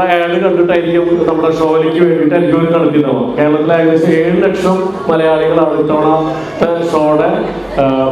നമ്മുടെ ആഡ് കണ്ടിട്ടായിരിക്കും നമ്മുടെ ഷോയിലേക്ക് വേണ്ടിയിട്ട് എൻക്വയറി നടത്തിയിട്ടുണ്ടാവും കേരളത്തിലെ ഏകദേശം ഏഴ് ലക്ഷം മലയാളികൾ ഇത്തവണത്തെ ഷോയുടെ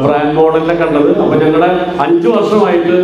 ബ്രാൻഡ് മോഡലിനെ കണ്ടത്. അപ്പൊ ഞങ്ങളുടെ അഞ്ചു വർഷമായിട്ട്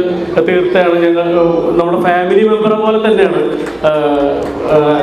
തീർച്ചയാണ് ഞങ്ങൾ നമ്മുടെ ഫാമിലി മെമ്പറെ പോലെ തന്നെയാണ്.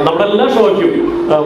നമ്മുടെ എല്ലാ ഷോയ്ക്കും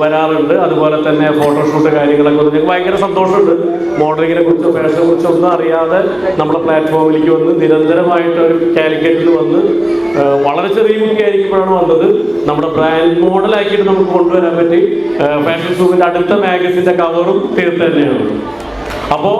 വരാറുണ്ട്. അതുപോലെ തന്നെ ഫോട്ടോഷൂട്ട് കാര്യങ്ങളൊക്കെ ഞങ്ങൾക്ക് ഭയങ്കര സന്തോഷമുണ്ട്. മോഡലിങ്ങിനെ കുറിച്ചോ ഫാഷനെ കുറിച്ചോ ഒന്നും അറിയാതെ നമ്മുടെ പ്ലാറ്റ്ഫോമിലേക്ക് വന്ന് നിരന്തരമായിട്ട് ഒരു കാലിക്കറ്റിൽ വന്ന് വളരെ ചെറിയ കുട്ടിയായിരിക്കുമ്പോഴാണ് വന്നത്. നമ്മുടെ ബ്രാൻഡ് മോഡലാക്കിയിട്ട് നമുക്ക് കൊണ്ടുവരാൻ പറ്റി. ഫാഷൻ ഷൂവിന്റെ അടുത്ത മാഗസിന്റെ കവറും തീർത്ത് തന്നെയാണ് അപ്പോൾ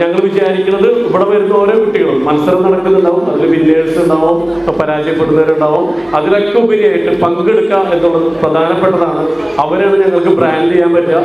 ഞങ്ങൾ വിചാരിക്കുന്നത് ഇവിടെ വരുന്ന ഓരോ കുട്ടികളും മത്സരം നടക്കുന്നുണ്ടാവും അതിൽ വിന്നേഴ്സ് ഉണ്ടാവും പരാജയപ്പെടുന്നവരുണ്ടാവും. അതിലൊക്കെ ഉപരിയായിട്ട് പങ്കെടുക്കുക എന്നുള്ളത് പ്രധാനപ്പെട്ടതാണ്. അവരാണ് ഞങ്ങൾക്ക് ബ്രാൻഡ് ചെയ്യാൻ പറ്റുക.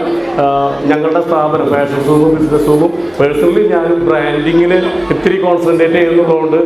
ഞങ്ങളുടെ സ്ഥാപനം ഫാഷൻ സൂമും ബിസിനസ് സൂമും പേഴ്സണലി ഞാനും ബ്രാൻഡിങ്ങിന് ഇത്തിരി കോൺസെൻട്രേറ്റ് ചെയ്യുന്നതുകൊണ്ട്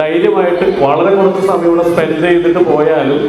ധൈര്യമായിട്ട് വളരെ കുറച്ച് സമയം ഇവിടെ സ്പെൻഡ് ചെയ്തിട്ട് പോയാലും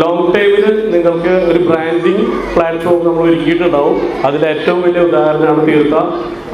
ലോങ് ടൈമിൽ നിങ്ങൾക്ക് ഒരു ബ്രാൻഡിങ് പ്ലാറ്റ്ഫോം നമ്മൾ ഒരുക്കിയിട്ടുണ്ടാവും. അതിൽ ഏറ്റവും വലിയ ഉദാഹരണമാണ് തീർത്ത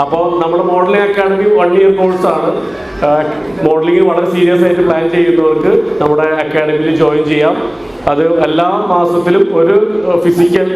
അപ്പോൾ നമ്മുടെ മോഡലിംഗ് അക്കാഡമി വൺ ഇയർ കോഴ്സാണ് മോഡലിംഗ് വളരെ സീരിയസ് ആയിട്ട് പ്ലാൻ ചെയ്യുന്നവർക്ക് നമ്മുടെ അക്കാഡമിയിൽ ജോയിൻ ചെയ്യാം. അത് എല്ലാ മാസത്തിലും ഒരു ഫിസിക്കൽ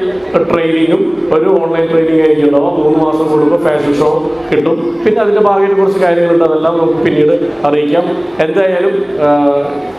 ട്രെയിനിങ്ങും ഒരു ഓൺലൈൻ ട്രെയിനിങ് ആയിരിക്കും ഉണ്ടാവും മൂന്ന് മാസം കൂടുമ്പോൾ ഫാഷൻ ഷോ കിട്ടും. പിന്നെ അതിന്റെ ഭാഗമായിട്ട് കുറച്ച് കാര്യങ്ങളുണ്ട്. അതെല്ലാം നമുക്ക് പിന്നീട് അറിയിക്കാം. എന്തായാലും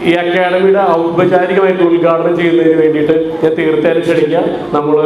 ഈ അക്കാഡമിയുടെ ഔപചാരികമായിട്ട് ഉദ്ഘാടനം ചെയ്യുന്നതിന് വേണ്ടിയിട്ട് ഞാൻ തീർച്ചയായും ക്ഷണിക്കാം. നമ്മൾ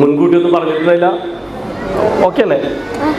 മുൻകൂട്ടി ഒന്നും പറഞ്ഞിട്ടില്ല ഓക്കെ അല്ലേ?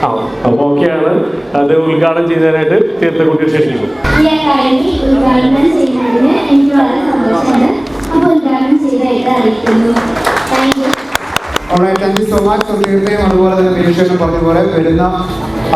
ആ. അപ്പോൾ ഓക്കെയാണ് അത് ഉദ്ഘാടനം ചെയ്യുന്നതിനായിട്ട് തീർത്ഥക്കുട്ടി അക്കാദമി ഉദ്ഘാടനം ചെയ്യുന്നതിന് എനിക്ക് വളരെ സന്തോഷമുണ്ട്. അപ്പോൾ ഉദ്ഘാടനം ചെയ്തതായിട്ട് അറിയിക്കുന്നു. Thank you Alright, thank you so much. So, തീർച്ചയായും അതുപോലെ തന്നെ പരീക്ഷ പറഞ്ഞ പോലെ വരുന്ന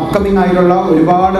അപ്കമിംഗ് ആയിട്ടുള്ള ഒരുപാട്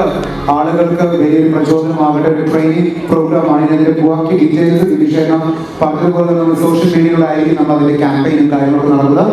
ആളുകൾക്ക് വലിയ പ്രചോദനമാകട്ടെ ഒരു ട്രെയിനിങ് പ്രോഗ്രാമാണ് ഇതിന്റെ ബാക്കി ഡീറ്റെയിൽസ് വിഷയങ്ങൾ പറഞ്ഞതുപോലെ നമ്മൾ സോഷ്യൽ മീഡിയകളായിരിക്കും നമ്മൾ അതിന്റെ ക്യാമ്പയിനും കാര്യങ്ങളൊക്കെ നടന്നത്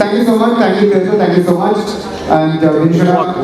thank you so much thank you case thank you so much and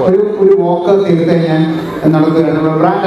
ഒരു ഒരു വാക്ക് തീർത്തെ ഞാൻ നടത്തുകയാണ്. Brand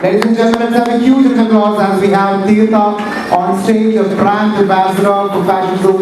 Ladies and gentlemen, let's have a huge applause as we have Tirtha on stage, a brand ambassador for Fashion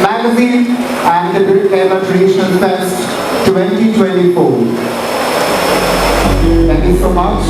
magazine and the Kerala Traditional Fest 2024. Thank you so much.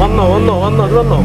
വന്നോ വന്നോ വന്നോ അത് വന്നോ